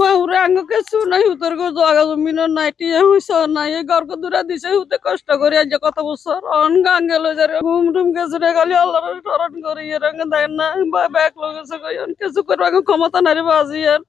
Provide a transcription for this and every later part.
বাহুরে আঙ্গকে শুনাই হুতর গো জাগা জমিন নাই, টিয়া হইছ নাই গর্ক দূরা দিছে হুতে কষ্ট করে, আজ কত বছর, অন গাঙ্গেল যারে, ঘুম টুম গেছে রে, খালি আল্লাহর স্মরণ করে রঙ দেয় না বা ব্যাগ লগেছে কইন কিছু করবা ক্ষমতা নারে বাজি আর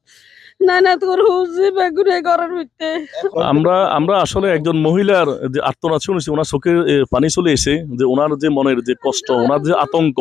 আমরা আমরা আসলে একজন মহিলার যে আর্তনাদ শুনেছি, ওনার চোখে পানি চলে এসে, যে ওনার যে মনের যে কষ্ট, ওনার যে আতঙ্ক।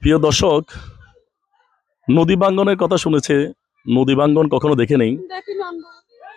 প্রিয় দর্শক, নদী বাঙ্গনের কথা শুনেছে নদী বাঙ্গন কখনো দেখে নেই। দেখি না।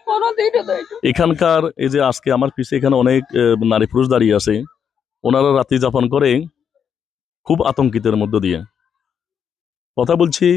কোনো দিনও দেয় এখানকার এই যে আজকে আমার পিছে এখানে অনেক নারী পুরুষ দাঁড়িয়ে আছে। ওনারা রাত্রি যাপন করে খুব আতঙ্কিতের মধ্য দিয়ে। কথা বলছি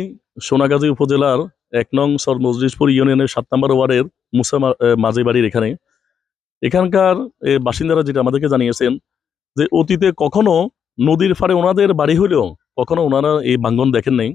সোনাগাজী উপজেলার এক নং সর মজলিশপুর ইউনিয়নের সাত নম্বর ওয়ার্ডের মুসা মাঝে বাড়ির এখানে। এখানকার বাসিন্দারা যেটা আমাদেরকে জানিয়েছেন যে অতীতে কখনো নদীর ফাড়ে ওনাদের বাড়ি হইলেও কখনো ওনারা এই বাঙ্গন দেখেন নাই।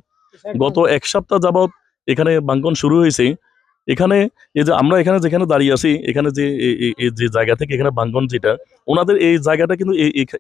গত এক সপ্তাহ যাবৎ এখানে বাঙ্গন শুরু হয়েছে। এখানে এই যে আমরা এখানে যেখানে দাঁড়িয়ে আছি এখানে যে যে জায়গা থেকে এখানে বাঙ্গন যেটা ওনাদের এই জায়গাটা কিন্তু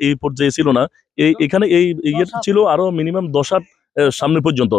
এই পর্যায়ে ছিল না। এই এখানে এই ইয়েটা ছিল আরও মিনিমাম দশ হাত সামনে পর্যন্ত।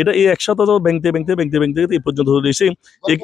এটা এই একসাথে তো ব্যাংতে ব্যাংতে ব্যাংতে ব্যাংতে এই পর্যন্ত এসে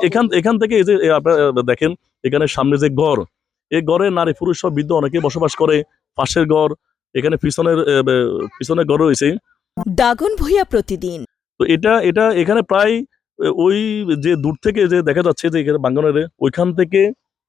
এখান এখান থেকে এই যে আপনারা দেখেন এখানে সামনে যে ঘর এই ঘরে নারী পুরুষ সব বৃদ্ধ অনেকে বসবাস করে। পাশের ঘর এখানে পিছনের পিছনের ঘর রয়েছে। দাগন ভূঁইয়া প্রতিদিন। তো এটা এটা এখানে প্রায় ওই যে দূর থেকে যে দেখা যাচ্ছে যে এখানে বাঙ্গনের ওইখান থেকে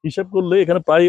হিসাব করলে এখানে প্রায়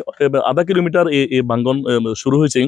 আধা কিলোমিটার এই বাঙ্গন শুরু হয়েছে।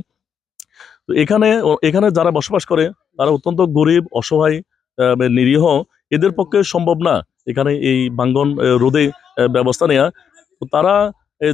তো এখানে এখানে যারা বসবাস করে তারা অত্যন্ত গরিব অসহায় নিরীহ এদের পক্ষে সম্ভব না এখানে এই বাঙ্গন রোদে ব্যবস্থা নেয়া। তো তারা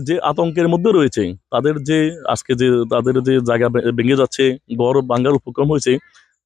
যে আতঙ্কের মধ্যে রয়েছে তাদের যে আজকে যে তাদের যে জায়গা ভেঙে যাচ্ছে গড় ভাঙ্গার উপক্রম হয়েছে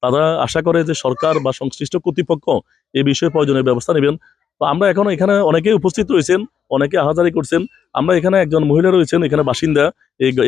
তারা আশা করে যে সরকার বা সংশ্লিষ্ট কর্তৃপক্ষ এই বিষয়ে প্রয়োজনীয় ব্যবস্থা নেবেন। তো আমরা এখন এখানে অনেকেই উপস্থিত রয়েছেন, অনেকে আহাজারি করছেন। আমরা এখানে একজন মহিলা রয়েছেন, এখানে বাসিন্দা।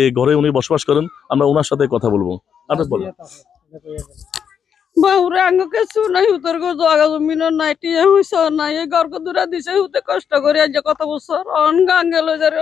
এই ঘরে উনি বসবাস করেন। আমরা ওনার সাথে কথা বলব। আপনার বলেন। বাহুরে আঙ্গকে শুনাই হুতর গো জাগা জমিন নাই টিয়া হইছ নাই এই গর্ক দূরা দিছে হুতে কষ্ট করে আজ কত বছর অন গাঙ্গেল যারে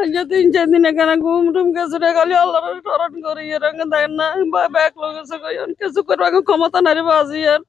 আজ তিন চার দিন এখানে ঘুম টুম গেছে রে খালি আল্লাহর স্মরণ করে ইয়ে রঙ দেয় না ব্যাগ লগেছে কইন কিছু করবা ক্ষমতা নারে বাজি আর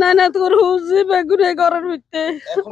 নাই না তোর হুজি বেগুনে ঘরের ভিতরে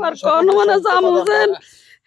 আর কোন মানে জামুছেন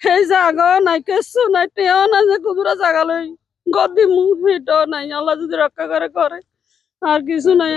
সেই জাগা নাই কিছু নাই টেও না যে কুদুরা জাগা লই গদি মুখ এটাও নাই আল্লাহ যদি রক্ষা করে করে। আর কিছু নাই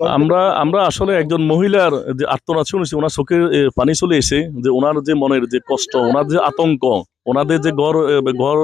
আমরা আমরা আসলে একজন মহিলার যে আর্তনাদ শুনেছি ওনার চোখে পানি চলে এসে যে ওনার যে মনের যে কষ্ট ওনার যে আতঙ্ক ওনাদের যে ঘর ঘর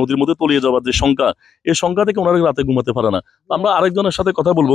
নদীর মধ্যে তলিয়ে যাওয়ার যে শঙ্কা এই শঙ্কা থেকে ওনারা রাতে ঘুমাতে পারে না। আমরা আরেকজনের সাথে কথা বলব।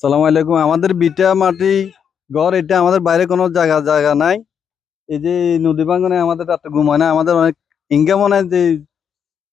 সালাম আলাইকুম। আমাদের বিটা মাটি ঘর এটা আমাদের বাইরে কোনো জায়গা জায়গা নাই। এই যে নদী বাঙ্গনে আমাদের রাতে ঘুমায় না। আমাদের অনেক ইনকাম মনে হয় যে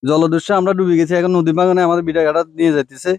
জলদস্যু আমরা ডুবে গেছি, এখন নদী বাগানে আমাদের বিটা ঘাটা নিয়ে যাইতেছে।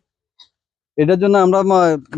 এটার জন্য আমরা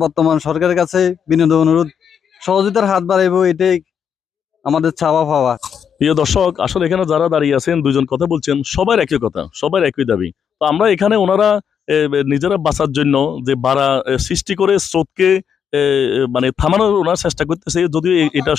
বর্তমান সরকারের কাছে বিনোদন অনুরোধ, সহযোগিতার হাত বাড়াইবো, এটাই আমাদের চাওয়া পাওয়া। প্রিয় দর্শক, আসলে এখানে যারা দাঁড়িয়ে আছেন, দুজন কথা বলছেন, সবার একই কথা, সবার একই দাবি। তো আমরা এখানে ওনারা নিজেরা বাঁচার জন্য যে বাড়া সৃষ্টি করে স্রোতকে মানে থামানোর ওনার চেষ্টা করতেছে, যদিও এটা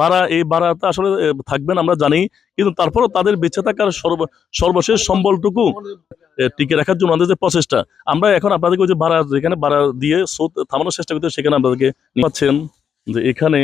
বাড়া এই বাড়াটা আসলে থাকবেন আমরা জানি। কিন্তু তারপরও তাদের বেঁচে থাকার সর্ব- সর্বশেষ সম্বলটুকু টিকে রাখার জন্য আমাদের যে প্রচেষ্টা। আমরা এখন আপনাদেরকে যে বাড়া যেখানে বাড়া দিয়ে স্রোত থামানোর চেষ্টা করতে সেখানে আপনাদেরকে পাচ্ছেন যে এখানে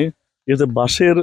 এই যে বাঁশের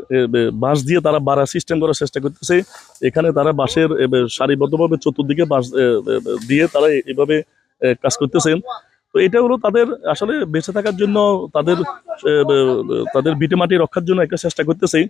বাঁশ দিয়ে তারা বাড়া সিস্টেম করার চেষ্টা করতেছে। এখানে তারা বাঁশের সারিবদ্ধভাবে চতুর্দিকে বাঁশ দিয়ে তারা এভাবে কাজ করতেছেন। তো এটা হলো তাদের আসলে বেঁচে থাকার জন্য তাদের তাদের ভিটে মাটি রক্ষার জন্য একটা চেষ্টা করতেছে।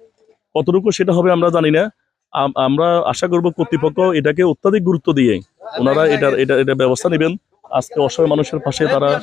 কতটুকু সেটা হবে আমরা জানি না। আম- আমরা আশা করব কর্তৃপক্ষ এটাকে অত্যাধিক গুরুত্ব দিয়ে ওনারা এটার, এটা এটা ব্যবস্থা নেবেন। আজকে অসহায় মানুষের পাশে তারা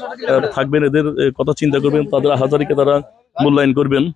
থাকবেন, এদের কথা চিন্তা করবেন, তাদের হাজারিকে তারা মূল্যায়ন করবেন।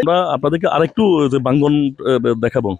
আমরা আপনাদেরকে আরেকটু বাঙ্গন দেখাবো।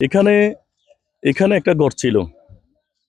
এখানে এখানে একটা ঘর ছিল।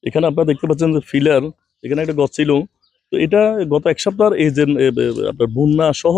এখানে আপনারা দেখতে পাচ্ছেন যে ফিলার, এখানে একটা ঘর ছিল। তো এটা গত এক সপ্তাহ এই যে আপনার বন্যা সহ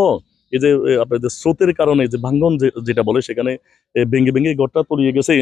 এই যে আপনার যে স্রোতের কারণে, যে ভাঙ্গন যেটা বলে সেখানে ভেঙে ভেঙে ঘরটা তলিয়ে গেছে।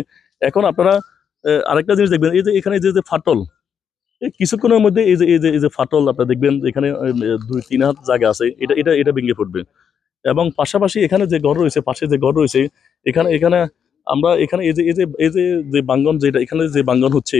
এখন আপনারা আরেকটা জিনিস দেখবেন, এই যে এখানে যে যে ফাটল এই কিছুক্ষণের মধ্যে এই যে এই যে এই যে ফাটল আপনারা দেখবেন এখানে দুই, তিন হাত জায়গা আছে, এটা এটা এটা ভেঙে পড়বে। এবং পাশাপাশি এখানে যে ঘর রয়েছে, পাশে যে ঘর রয়েছে, এখানে এখানে আমরা এখানে এই যে এই যে এই যে যে বাঙ্গন যেটা, এখানে যে বাঙ্গন হচ্ছে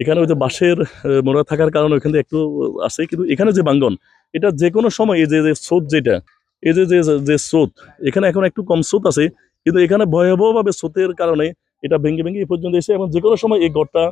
এখানে ওই যে বাঁশের মোড়া থাকার কারণে ওখানে একটু আছে, কিন্তু এখানে যে বাঙ্গন, এটা যে কোনো সময়, এই যে যে স্রোত যেটা, এই যে যে যে স্রোত, এখানে এখন একটু কম স্রোত আছে, কিন্তু এখানে ভয়াবহভাবে স্রোতের কারণে এটা ভেঙে ভেঙে এই পর্যন্ত এসে এবং যে কোনো সময় এই গড়টা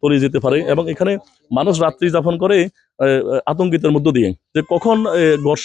তলিয়ে যেতে পারে এবং এখানে মানুষ রাত্রি যাপন করে আতঙ্কিতের মধ্য দিয়ে, যে কখন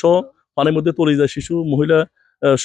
সহ পানির মধ্যে তলিয়ে যায়, শিশু, মহিলা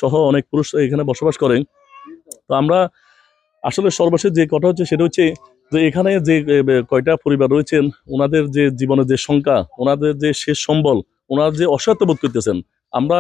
সহ অনেক পুরুষ এখানে বসবাস করে। তো আমরা আসলে সর্বশেষ যে কথা হচ্ছে সেটা হচ্ছে যে এখানে যে কয়টা পরিবার রয়েছেন, ওনাদের যে জীবনের যে শঙ্কা ওনাদের যে শেষ সম্বল, ওনারা যে অসহায়ত্ব বোধ করতেছেন, আমরা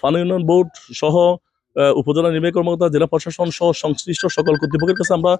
ফানি উন্নয়ন বোর্ড সহ উপজেলা নির্বাহী কর্মকর্তা, জেলা প্রশাসন সহ সংশ্লিষ্ট সকল কর্তৃপক্ষের কাছে আমরা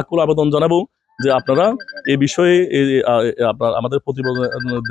আকুল আবেদন জানাব যে আপনারা এ বিষয়ে আপনার আমাদের প্রতিবেদন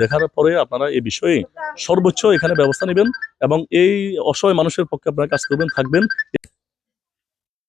দেখার পরে আপনারা এ বিষয়ে সর্বোচ্চ এখানে ব্যবস্থা নেবেন এবং এই অসহায় মানুষের পক্ষে আপনারা কাজ করবেন, থাকবেন।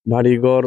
বাড়িঘর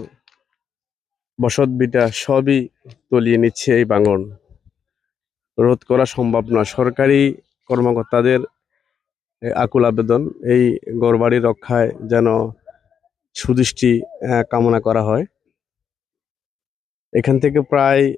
বসত বিটা সবই তলিয়ে নিচ্ছে এই বাঙন। রোধ করা সম্ভব না। সরকারি কর্মকর্তাদের আকুল আবেদন এই গড়বাড়ি রক্ষায় যেন সুদৃষ্টি কামনা করা হয়। এখান থেকে প্রায়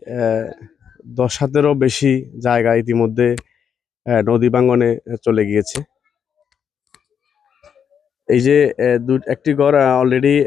দশ হাতেরও বেশি জায়গা ইতিমধ্যে নদী বাঙ্গনে চলে গিয়েছে। এই যে দু- একটি ঘর অলরেডি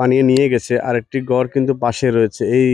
পানিয়ে নিয়ে গেছে আর একটি ঘর কিন্তু পাশে রয়েছে। এই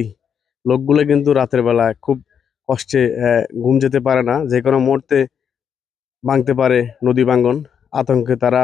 লোকগুলো কিন্তু রাতের বেলা খুব কষ্টে ঘুম যেতে পারে না যে কোনো মুহূর্তে ভাঙতে পারে নদী ভাঙ্গন আতঙ্কে তারা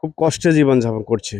খুব কষ্টে জীবনযাপন করছে।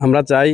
আমরা চাই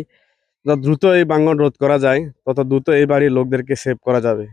যত দ্রুত এই ভাঙ্গন রোধ করা যায় তত দ্রুত এই বাড়ির লোকদেরকে সেভ করা যাবে।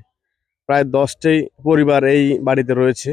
প্রায় দশটি পরিবার এই বাড়িতে রয়েছে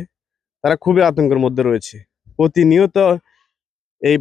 তারা খুবই আতঙ্কের মধ্যে রয়েছে। প্রতিনিয়ত এই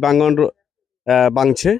আহ, ভাঙছে।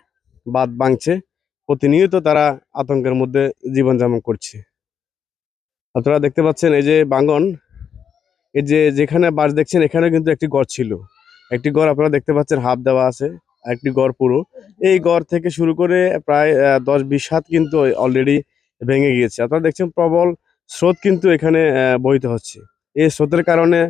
বাদ ভাঙছে প্রতিনিয়ত তারা আতঙ্কের মধ্যে জীবনযাপন করছে। আপনারা দেখতে পাচ্ছেন এই যে বাঙ্গন এই যে যেখানে বাস দেখছেন এখানে কিন্তু একটি গড় ছিল। একটি গড় আপনারা দেখতে পাচ্ছেন হাফ দেওয়া আছে একটি গড় পুরো। এই গড় থেকে শুরু করে প্রায় দশ বিশ হাত কিন্তু অলরেডি ভেঙে গিয়েছে। আপনারা দেখছেন প্রবল স্রোত কিন্তু এখানে বহিত হচ্ছে। এই স্রোতের কারণে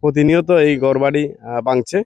প্রতিনিয়ত এই আহ, ভাঙছে।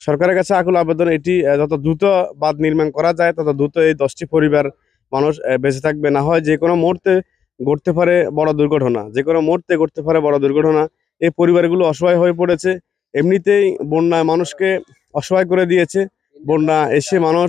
সরকারের কাছে আকুল আবেদন এটি যত দ্রুত বাঁধ নির্মাণ করা যায়, তত দ্রুত এই দশটি পরিবার মানুষ বেঁচে থাকবে। না হয় যে কোনো মুহূর্তে ঘটতে পারে বড় দুর্ঘটনা, যে কোনো মুহূর্তে ঘটতে পারে বড় দুর্ঘটনা। এই পরিবারগুলো অসহায় হয়ে পড়েছে। এমনিতেই বন্যা মানুষকে অসহায় করে দিয়েছে। বন্যা এসে মানুষ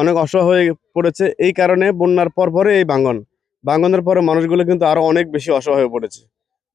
অনেক অসহায় হয়ে পড়েছে। এই কারণে বন্যার পর পরে এই বাঙ্গন বাঙ্গনের পরে মানুষগুলো কিন্তু আরও অনেক বেশি অসহায় হয়ে পড়েছে।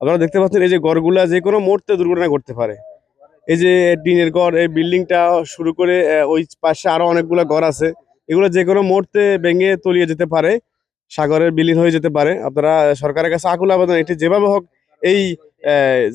আপনারা দেখতে পাচ্ছেন এই যে গড়গুলা যে কোনো মুহূর্তে দুর্ঘটনা ঘটতে পারে। এই যে টিনের ঘর, এই বিল্ডিংটা শুরু করে ওই পাশে আরও অনেকগুলো ঘর আছে। এগুলো যে কোনো মুহূর্তে ভেঙে তলিয়ে যেতে পারে, সাগরের বিলীন হয়ে যেতে পারে। আপনারা সরকারের কাছে আকুল আবেদন এটি যেভাবে হোক, এই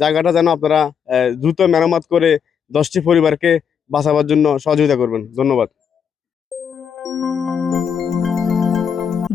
জায়গাটা যেন আপনারা দ্রুত মেরামত করে দশটি পরিবারকে বাঁচাবার জন্য সহযোগিতা করবেন। ধন্যবাদ।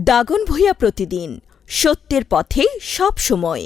দাগন ভূয়া প্রতিদিন, সত্যের পথে সব সময়।